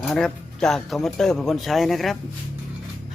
เอาละครับจากคอมพิวเตอร์เป็นคนใช้นะครับ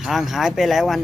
ห่างหายไปหลายวัน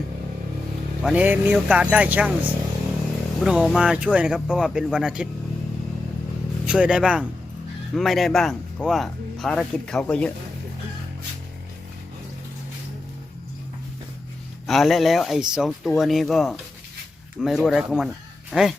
วันนี้มีโอกาสได้ช่างบุญโหมาช่วยนะครับ เพราะว่าเป็นวันอาทิตย์ ช่วยได้บ้าง ไม่ได้บ้าง เพราะว่าภารกิจเขาก็เยอะอ่าและแล้วไอ้สองตัวนี้ก็ไม่รู้อะไรของมันเฮ้ย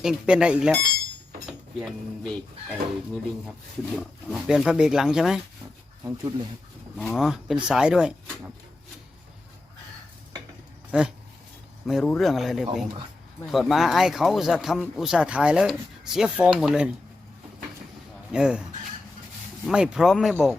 เองเป็นอะไรอีกแล้ว ปลี่ยนเบรกไอ้มิลิงครับชุดเบรกเปลี่ยนพระเบรกหลังใช่ไหมทั้งชุดเลยครับ อ๋อ เป็นสายด้วยครับ เฮ้ย ไม่รู้เรื่องอะไรเลยเองก่อนถอดมาไอายเขาอุตส่าห์ทำอุตส่าห์ถ่ายแล้ว เสียฟอร์มหมดเลยนี่เออ ไม่พร้อมไม่บอก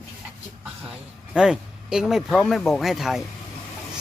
เฮ้ย เองไม่พร้อมไม่บอกให้ถ่าย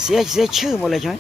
เสียเสียชื่อหมดเลยใช่ไหม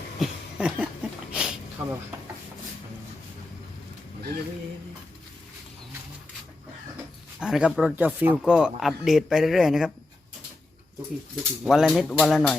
เข้ามาอ่า นะครับรถเจ้าฟิวก็อัปเดตไปเรื่อยๆนะครับยกอีกยกอีกวันละนิดวันละหน่อย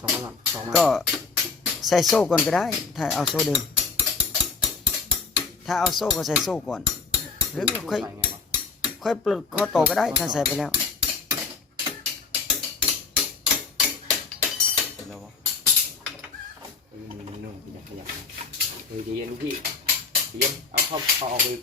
สองหลังสองหลังก็ใส่โซ่ก่อนก็ได้ ถ้าเอาโซ่เดิม ถ้าเอาโซ่ก็ใส่โซ่ก่อน หรือค่อยใส่ไงวะค่อยปลดข้อต่อก็ได้ ถ้าใส่ไปแล้วเสร็จแล้ววะเออมันนุ่มขยับขยับเฮ้ยใจเย็นลูกพี่ใจเย็นเอาเข้าเอาออกเลย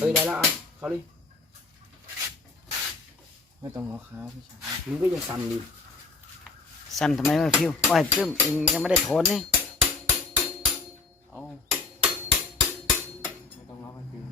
เฮ้ยได้แล้วอะเข้าเลยไม่ต้องรอค้าพี่ชายมึงก็ยังสั่นดิสั่นทำไมไม่ฟิวว่าให้ปลื้มเองยังไม่ได้ถอนนี่เอาไม่ต้องรอกันจริง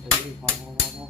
เฮ้ยพอพอพอพอ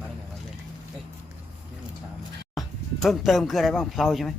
มาได้ไงวะเนี่ยเฮ้ยนี่มันตามเพิ่มเติมคืออะไรบ้างเพลาใช่ไหม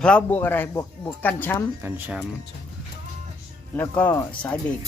เพลาบวกอะไรบวกบวกกันช้กันช้ำแล้วก็สายเบรก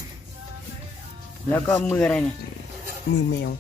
แล้วก็มืออะไรเนี่ยำมือแมว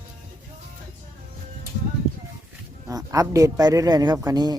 อะอัปเดตไปเรื่อยๆนะครับคันนี้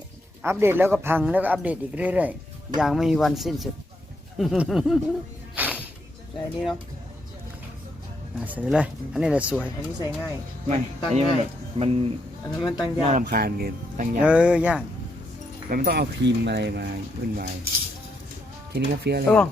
อัปเดตแล้วก็พังแล้วก็อัปเดตอีกเรื่อยๆอย่างไม่มีวันสิ้นสุดใส่อันนี้เนาะอะเสร็จเลย อันนี้แหละสวย อันนี้ใส่ง่าย ไม่ตั้อังนนี้มันง่ายมันอันนั้นมันตั้งากน่ายรำคาญเกินตั้งยาเอก อยาก แล้วมันต้องเอาครีมอะไรมาวุ่นวายทีนี้ก็เฟี้ยวเลยเออ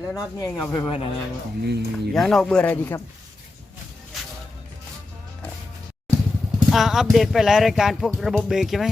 แล้วน็อตเนี่ยเอาไปไว้ไหนอะของนี่อยู่ยางนอกเบอร์อะไรดีครับอ่าอัปเดตไปหลายรายการพวกระบบเบรกใช่ไหม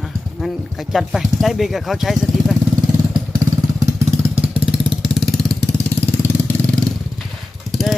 อะงั้นก็จัดไปได้เบรกกับเขาใช้สักทีไป เย้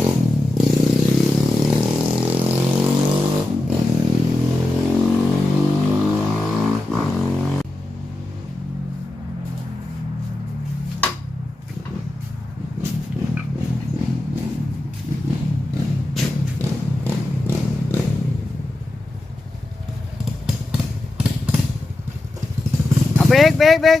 เบรกเบรกเบรก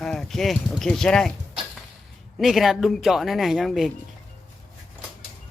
อ่าโอเคโอเคใช้ได้ นี่ขนาดดุมเจาะนั่นนะยังเบรก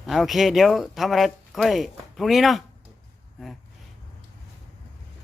อ่าโอเค เดี๋ยวทำอะไรค่อยพรุ่งนี้เนาะ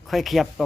ค่อยเขียบต่อ